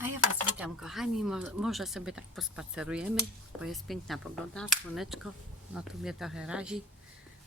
A ja Was witam, kochani. Mo- Może sobie tak pospacerujemy, bo jest piękna pogoda, słoneczko. No tu mnie trochę razi.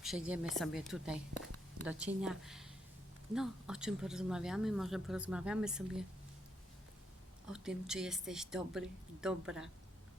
Przejdziemy sobie tutaj do cienia. No, o czym porozmawiamy? Może porozmawiamy sobie o tym, czy jesteś dobry, dobra,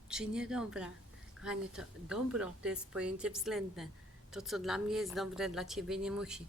czy niedobra. Kochani, to dobro to jest pojęcie względne. To, co dla mnie jest dobre, dla Ciebie nie musi.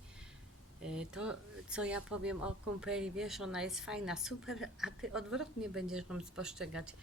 Y, To, co ja powiem o kumpeli, wiesz, ona jest fajna, super, a ty odwrotnie będziesz ją spostrzegać.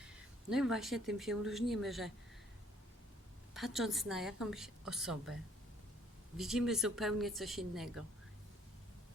No i właśnie tym się różnimy, że patrząc na jakąś osobę, widzimy zupełnie coś innego.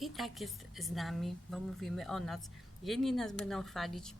I tak jest z nami, bo mówimy o nas. Jedni nas będą chwalić,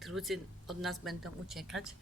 drudzy od nas będą uciekać.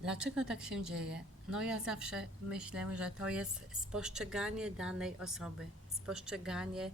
Dlaczego tak się dzieje? No ja zawsze myślę, że to jest spostrzeganie danej osoby, spostrzeganie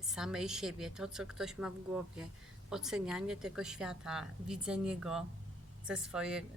samej siebie, to co ktoś ma w głowie, ocenianie tego świata, widzenie go ze swojej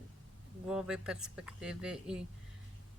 głowy, perspektywy i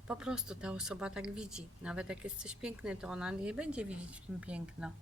po prostu ta osoba tak widzi. Nawet jak jest coś piękne, to ona nie będzie widzieć w tym piękno.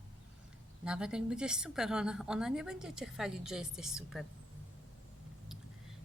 Nawet jak będziesz super, ona, ona nie będzie cię chwalić, że jesteś super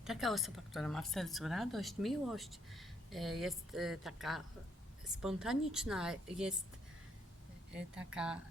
taka osoba, która ma w sercu radość, miłość, e, jest e, taka spontaniczna, jest e, taka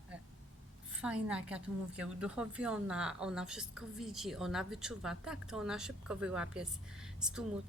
fajna, jak ja tu mówię, uduchowiona, ona wszystko widzi, ona wyczuwa, tak, to ona szybko wyłapie z, z tłumu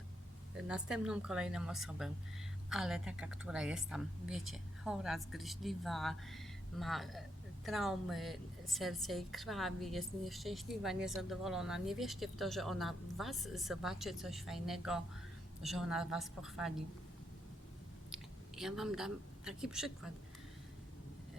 następną, kolejną osobę, ale taka, która jest tam, wiecie, chora, zgryźliwa, ma traumy, serce jej krwawi, jest nieszczęśliwa, niezadowolona. Nie wierzcie w to, że ona w was zobaczy coś fajnego, że ona was pochwali. Ja wam dam taki przykład.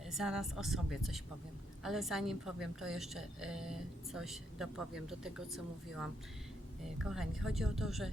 Zaraz o sobie coś powiem, ale zanim powiem, to jeszcze e, coś dopowiem do tego, co mówiłam. E, Kochani, chodzi o to, że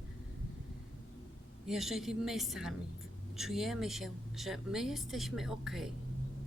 jeżeli my sami czujemy się, że my jesteśmy ok,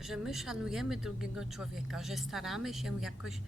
że my szanujemy drugiego człowieka, że staramy się jakoś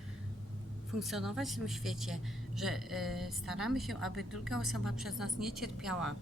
funkcjonować w tym świecie, że e, staramy się, aby druga osoba przez nas nie cierpiała,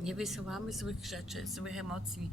nie wysyłamy złych rzeczy, złych emocji,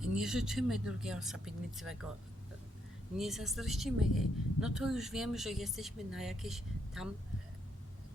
nie życzymy drugiej osobie nic złego, nie zazdrościmy jej, no to już wiemy, że jesteśmy na jakiejś tam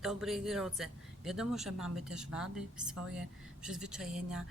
dobrej drodze. Wiadomo, że mamy też wady swoje, przyzwyczajenia,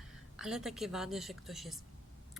ale takie wady, że ktoś jest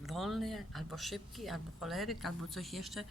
wolny, albo szybki, albo choleryk, albo coś jeszcze,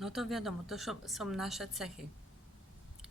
no to wiadomo, to są, nasze cechy.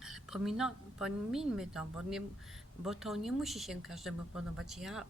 Ale pomino, pomińmy to, bo, nie, bo to nie musi się każdemu podobać. Ja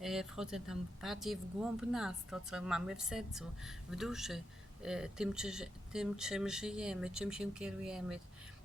e, wchodzę tam bardziej w głąb nas, to co mamy w sercu, w duszy, e, tym, czy, tym czym żyjemy, czym się kierujemy,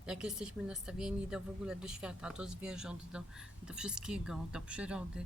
jak jesteśmy nastawieni do w ogóle do świata, do zwierząt, do, do wszystkiego, do przyrody.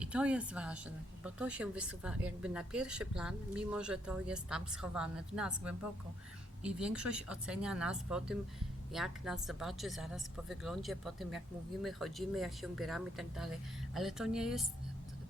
I to jest ważne, bo to się wysuwa jakby na pierwszy plan, mimo że to jest tam schowane w nas głęboko. I większość ocenia nas po tym, jak nas zobaczy zaraz po wyglądzie, po tym jak mówimy, chodzimy, jak się ubieramy i tak dalej. Ale to nie jest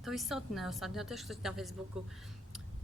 to istotne. Ostatnio też ktoś na Facebooku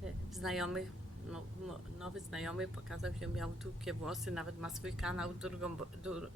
e, znajomych, no, no, nowy znajomy pokazał się, miał długie włosy, nawet ma swój kanał, długą, bo-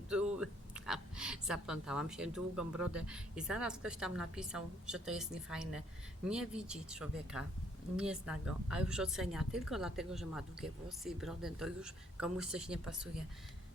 du, du, zaplątałam się, długą brodę i zaraz ktoś tam napisał, że to jest niefajne. Nie widzi człowieka, nie zna go, a już ocenia tylko dlatego, że ma długie włosy i brodę, to już komuś coś nie pasuje.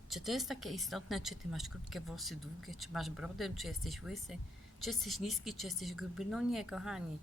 Czy to jest takie istotne, czy ty masz krótkie włosy, długie, czy masz brodę, czy jesteś łysy, czy jesteś niski, czy jesteś gruby? No nie, kochani.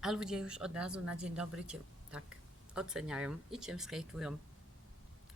A ludzie już od razu na dzień dobry cię tak oceniają i cię skejtują.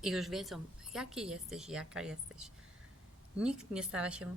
I już wiedzą, jaki jesteś, jaka jesteś. Nikt nie stara się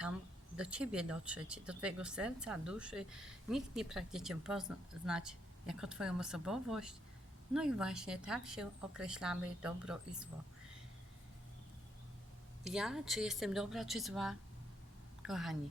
tam do ciebie dotrzeć, do twojego serca, duszy. Nikt nie pragnie cię poznać jako twoją osobowość. No i właśnie tak się określamy dobro i zło. Ja, czy jestem dobra, czy zła? Kochani,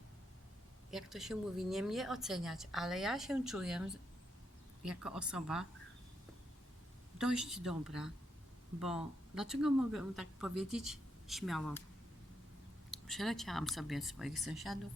jak to się mówi, nie mnie oceniać, ale ja się czuję jako osoba dość dobra, bo dlaczego mogę tak powiedzieć śmiało? Przeleciałam sobie swoich sąsiadów,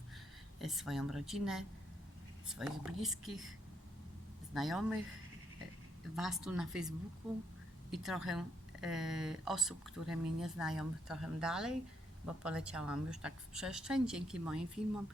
e, swoją rodzinę, swoich bliskich, znajomych, e, was tu na Facebooku i trochę e, osób, które mnie nie znają trochę dalej, bo poleciałam już tak w przestrzeń dzięki moim filmom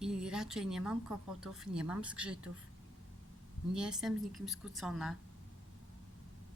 i raczej nie mam kłopotów, nie mam zgrzytów, nie jestem z nikim skłócona.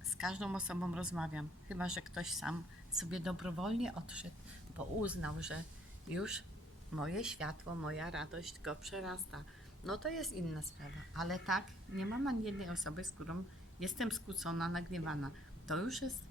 z każdą osobą rozmawiam, chyba że ktoś sam sobie dobrowolnie odszedł, bo uznał, że już moje światło, moja radość go przerasta. No to jest inna sprawa, ale tak, nie mam ani jednej osoby, z którą jestem skłócona, nagniewana. To już jest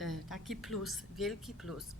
y, taki plus, wielki plus. Y,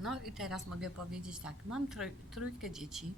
No i teraz mogę powiedzieć tak, mam troj, trójkę dzieci.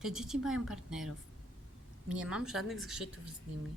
Te dzieci mają partnerów. Nie mam żadnych zgrzytów z nimi.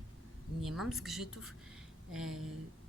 Nie mam zgrzytów, e, jak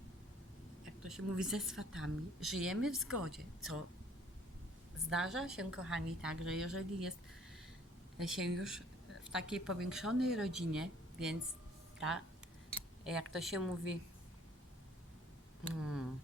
to się mówi, ze swatami. Żyjemy w zgodzie, co zdarza się, kochani, tak, że jeżeli jest się już w takiej powiększonej rodzinie, więc ta, jak to się mówi, mm,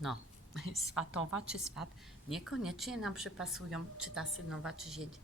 no, swatowa czy swat, niekoniecznie nam przypasują, czy ta synowa, czy zięć.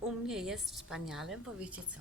U mnie jest wspaniale, bo wiecie co?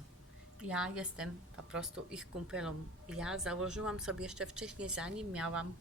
Ja jestem po prostu ich kumpelą. Ja założyłam sobie jeszcze wcześniej, zanim miałam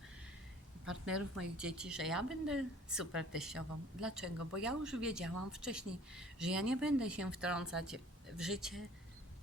partnerów moich dzieci, że ja będę super teściową. Dlaczego? Bo ja już wiedziałam wcześniej, że ja nie będę się wtrącać w życie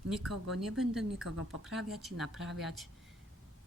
nikogo, nie będę nikogo poprawiać, naprawiać,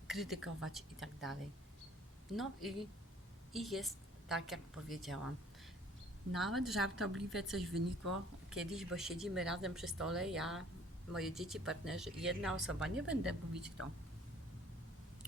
krytykować i tak dalej. No i, i jest tak, jak powiedziałam. Nawet żartobliwie coś wynikło kiedyś, bo siedzimy razem przy stole, ja, moje dzieci, partnerzy i jedna osoba, nie będę mówić kto.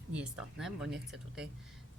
Nieistotne, bo nie chcę tutaj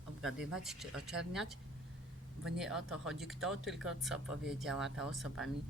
obgadywać czy oczerniać, bo nie o to chodzi kto, tylko co powiedziała ta osoba mi.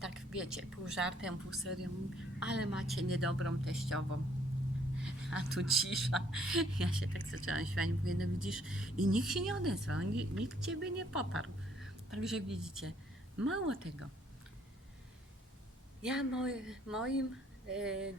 Tak wiecie, pół żartem, pół serią, ale macie niedobrą teściową. A tu cisza. Ja się tak zaczęłam śmiać, mówię, no widzisz, i nikt się nie odezwał, ni- nikt ciebie nie poparł. Także widzicie, mało tego. Ja moi, moim y,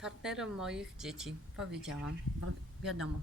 partnerom moich dzieci powiedziałam, bo wiadomo,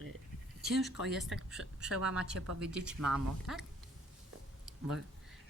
y, ciężko jest tak prze, przełamać się, powiedzieć mamo, tak? Bo,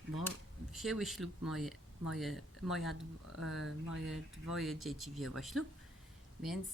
bo wzięły ślub moje, moje, moja, e, moje dwoje dzieci wzięło ślub, więc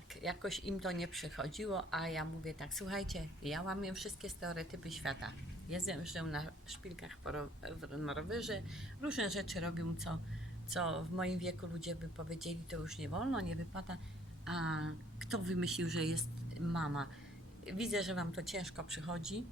tak jakoś im to nie przychodziło, a ja mówię tak, słuchajcie, ja łamię wszystkie stereotypy świata. Jeżdżę na szpilkach na rowerze, różne rzeczy robią, co, co w moim wieku ludzie by powiedzieli, to już nie wolno, nie wypada. A kto wymyślił, że jest mama? Widzę, że wam to ciężko przychodzi,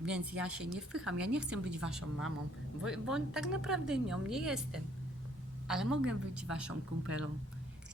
więc ja się nie wpycham. Ja nie chcę być waszą mamą, bo, bo tak naprawdę nią nie jestem. Ale mogę być waszą kumpelą.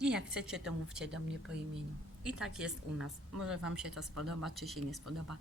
I jak chcecie, to mówcie do mnie po imieniu. I tak jest u nas. Może wam się to spodoba, czy się nie spodoba.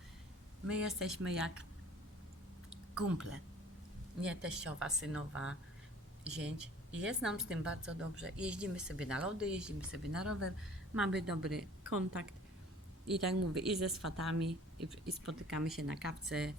My jesteśmy jak kumple. Nie teściowa, synowa, zięć. Jest nam z tym bardzo dobrze. Jeździmy sobie na lody, jeździmy sobie na rower, mamy dobry kontakt. I tak mówię, i ze swatami, i, i spotykamy się na kawce,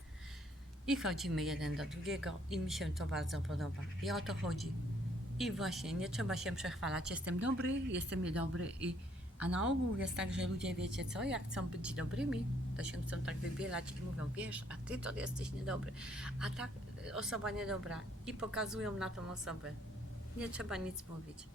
i chodzimy jeden do drugiego, i mi się to bardzo podoba. I o to chodzi. I właśnie, nie trzeba się przechwalać. Jestem dobry, jestem niedobry. I, a na ogół jest tak, że ludzie, wiecie co, jak chcą być dobrymi, to się chcą tak wybielać i mówią, wiesz, a ty to jesteś niedobry. A tak y, osoba niedobra. I pokazują na tą osobę. Nie trzeba nic mówić.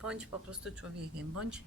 Bądź po prostu człowiekiem, bądź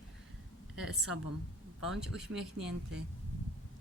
e, sobą, bądź uśmiechnięty,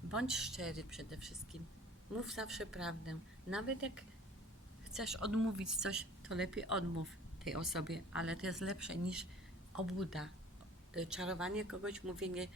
bądź szczery przede wszystkim. Mów zawsze prawdę. Nawet jak chcesz odmówić coś, to lepiej odmów tej osobie, ale to jest lepsze niż obłuda. Y, Czarowanie kogoś, mówienie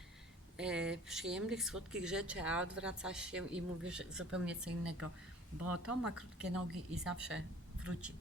e, przyjemnych, słodkich rzeczy, a odwracasz się i mówisz zupełnie co innego, bo to ma krótkie nogi i zawsze wróci.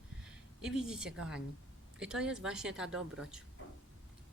I widzicie, kochani, i to jest właśnie ta dobroć.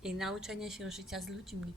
I nauczenie się życia z ludźmi.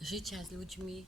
Życia z ludźmi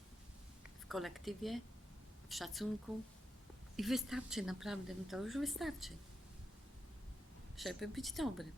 w kolektywie, w szacunku. I wystarczy naprawdę, to już wystarczy, żeby być dobrym.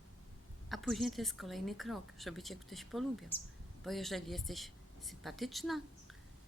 A później to jest kolejny krok, żeby cię ktoś polubiał. Bo jeżeli jesteś sympatyczna,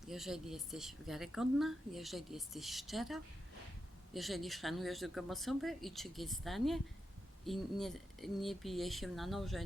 jeżeli jesteś wiarygodna, jeżeli jesteś szczera, jeżeli szanujesz drugą osobę i czyjeś zdanie i nie, nie bije się na noże,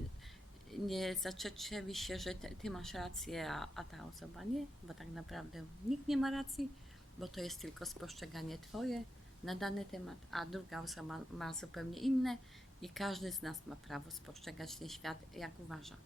nie zaczetrzewi się, że ty, ty masz rację, a, a ta osoba nie, bo tak naprawdę nikt nie ma racji, bo to jest tylko spostrzeganie twoje na dany temat, a druga osoba ma zupełnie inne i każdy z nas ma prawo spostrzegać ten świat jak uważa.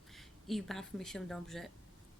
I bawmy się dobrze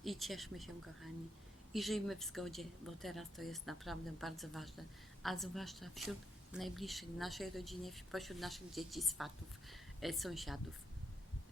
i cieszmy się, kochani. I żyjmy w zgodzie, bo teraz to jest naprawdę bardzo ważne, a zwłaszcza wśród najbliższych, naszej rodzinie, pośród naszych dzieci, swatów, e, sąsiadów,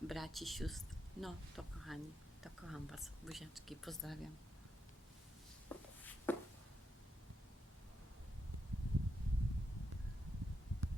braci, sióstr. No, to kochani, to kocham Was. Buziaczki, pozdrawiam.